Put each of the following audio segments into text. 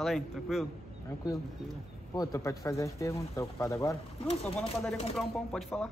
Fala aí, tranquilo? Tranquilo. Pô, tô pra te fazer as perguntas. Tá ocupado agora? Não, só vou na padaria comprar um pão, pode falar.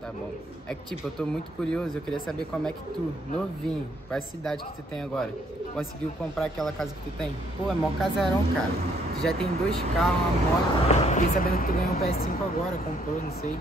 Tá bom. É que, tipo, eu tô muito curioso. Eu queria saber como é que tu, novinho, com essa idade que tu tem agora, conseguiu comprar aquela casa que tu tem. Pô, é mó casarão, cara. Tu já tem dois carros, uma moto. Fiquei sabendo que tu ganhou um PS5 agora, comprou, não sei.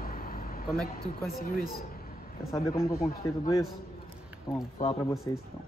Como é que tu conseguiu isso? Quer saber como que eu conquistei tudo isso? Então, vou falar pra vocês então.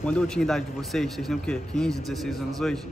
Quando eu tinha a idade de vocês, vocês têm o quê? 15, 16 anos hoje?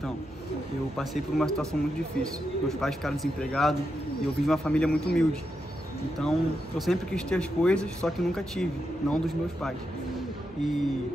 Então, eu passei por uma situação muito difícil. Meus pais ficaram desempregados e eu vim de uma família muito humilde. Então, eu sempre quis ter as coisas, só que nunca tive, não dos meus pais. E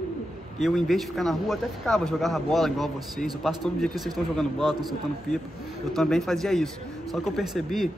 eu, em vez de ficar na rua, até ficava, jogava bola igual vocês. Eu passo todo dia que vocês estão jogando bola, estão soltando pipa. Eu também fazia isso. Só que eu percebi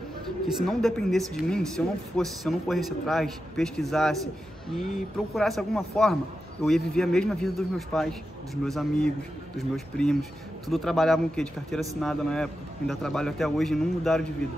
que se não dependesse de mim, se eu não fosse, se eu não corresse atrás, pesquisasse e procurasse alguma forma, eu ia viver a mesma vida dos meus pais, dos meus amigos, dos meus primos. Tudo trabalhavam o quê? De carteira assinada na época. Ainda trabalho até hoje e não mudaram de vida.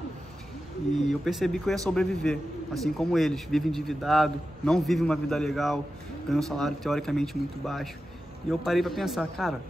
E eu percebi que eu ia sobreviver, assim como eles. Vivem endividado, não vivem uma vida legal, ganham um salário teoricamente muito baixo. E eu parei para pensar, cara,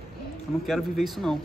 eu não quero viver isso não.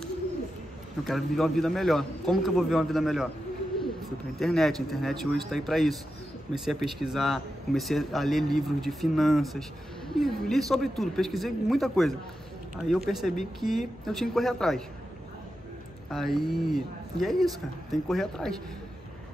Eu quero viver uma vida melhor. Como que eu vou viver uma vida melhor? Fui para a internet, a internet hoje está aí para isso. Comecei a pesquisar, comecei a ler livros de finanças e li sobre tudo, pesquisei muita coisa. Aí eu percebi que eu tinha que correr atrás. Aí, e é isso, cara, tem que correr atrás.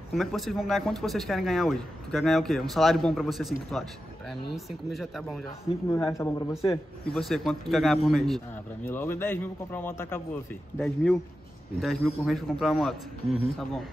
Como é que vocês vão ganhar? Quanto vocês querem ganhar hoje? Tu quer ganhar o quê? Um salário bom pra você, assim, que tu acha? Pra mim, 5 mil já tá bom já. 5 mil reais tá bom pra você? E você, quanto tu quer ganhar por mês? Ah, pra mim logo 10 mil pra comprar uma moto acabou, filho. 10 mil? 10 mil por mês pra comprar uma moto? Uhum. Tá bom.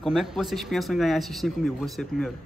Como é que vocês pensam em ganhar esses 5 mil? Você primeiro.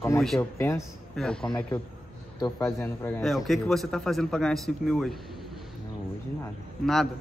Como é que eu penso? É. Ou como é que eu tô fazendo pra ganhar É, o que, que você tá fazendo pra ganhar esses 5 mil hoje? Não, hoje nada. Nada.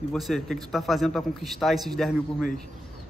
E você, o que, que tu tá fazendo pra conquistar esses 10 mil por mês?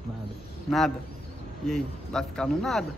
Nada. Nada. E aí? Vai ficar no nada.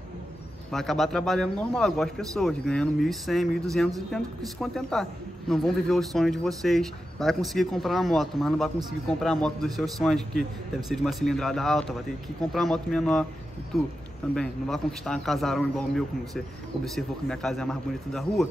Vai acabar trabalhando normal, igual as pessoas, ganhando 1.100, 1.200 e tendo que se contentar. Não vão viver os sonhos de vocês. Vai conseguir comprar uma moto, mas não vai conseguir comprar a moto dos seus sonhos, que deve ser de uma cilindrada alta, vai ter que comprar uma moto menor. E tu também, não vai conquistar um casarão igual o meu, como você observou que minha casa é a mais bonita da rua.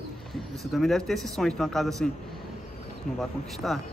Você também deve ter esse sonho de ter uma casa assim. Não vai conquistar.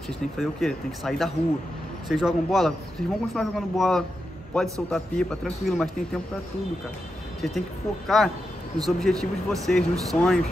Vocês têm que fazer o quê? Tem que sair da rua. Vocês jogam bola? Vocês vão continuar jogando bola. Pode soltar pipa, tranquilo, mas tem tempo pra tudo, cara. Vocês têm que focar nos objetivos de vocês, nos sonhos.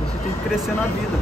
Vocês têm que crescer na vida.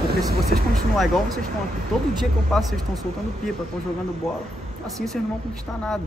Porque se vocês continuarem igual vocês estão aqui, todo dia que eu passo, vocês estão soltando pipa, estão jogando bola, assim vocês não vão conquistar nada.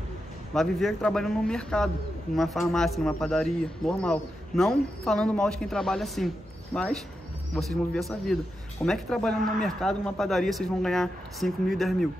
Vai viver trabalhando no mercado, numa farmácia, numa padaria, normal. Não falando mal de quem trabalha assim, mas vocês vão viver essa vida. Como é que trabalhando no mercado, numa padaria, vocês vão ganhar 5 mil e 10 mil?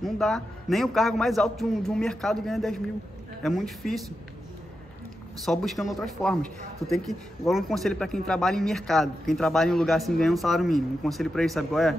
Não dá. Nem o cargo mais alto de um, de um mercado ganha 10 mil. É muito difícil. Só buscando outras formas. Tu tem que. Igual um conselho para quem trabalha em mercado, quem trabalha em um lugar assim ganhando salário mínimo. Um conselho para eles, sabe qual é?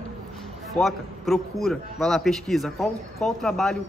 Foca, procura, vai lá, pesquisa. Qual, qual trabalho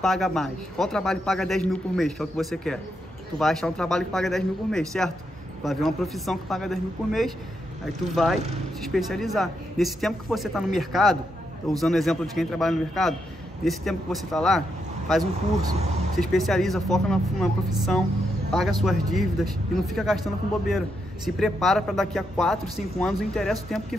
paga mais? Qual trabalho paga 10 mil por mês, que é o que você quer? Tu vai achar um trabalho que paga 10 mil por mês, certo? Vai ver uma profissão que paga 10 mil por mês, aí tu vai se especializar. Nesse tempo que você está no mercado, usando o exemplo de quem trabalha no mercado, nesse tempo que você está lá, faz um curso, se especializa, foca na, na profissão, paga suas dívidas e não fica gastando com bobeira. Se prepara para daqui a 4, 5 anos, não interessa o tempo que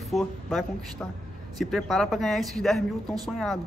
for, vai conquistar. Se prepara para ganhar esses 10 mil tão sonhado.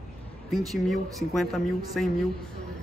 20 mil, 50 mil, 100 mil.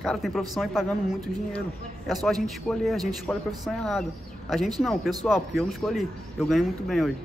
Cara, tem profissão aí pagando muito dinheiro. É só a gente escolher, a gente escolhe a profissão errada. A gente não, pessoal, porque eu não escolhi. Eu ganho muito bem hoje.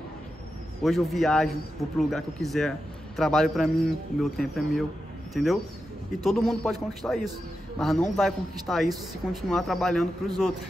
Hoje eu viajo, vou pro lugar que eu quiser, trabalho para mim, o meu tempo é meu, entendeu? E todo mundo pode conquistar isso, mas não vai conquistar isso se continuar trabalhando para os outros.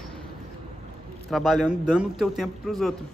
Trabalhando, dando o teu tempo para os outros.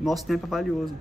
Nosso tempo é valioso.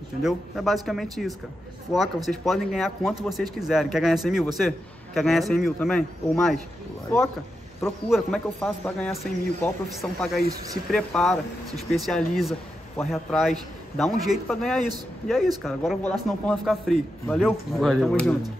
Entendeu? É basicamente isso, cara. Foca, vocês podem ganhar quanto vocês quiserem. Quer ganhar 100 mil, você? Quer ganhar 100 mil também? Ou mais? Foca, procura. Como é que eu faço para ganhar 100 mil? Qual profissão paga isso? Se prepara, se especializa, corre atrás, dá um jeito para ganhar isso. E é isso, cara. Agora eu vou lá, senão o pão vai ficar frio. Valeu? Valeu, Tamo valeu. junto.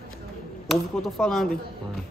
Ouve o que eu tô falando, hein? Vai.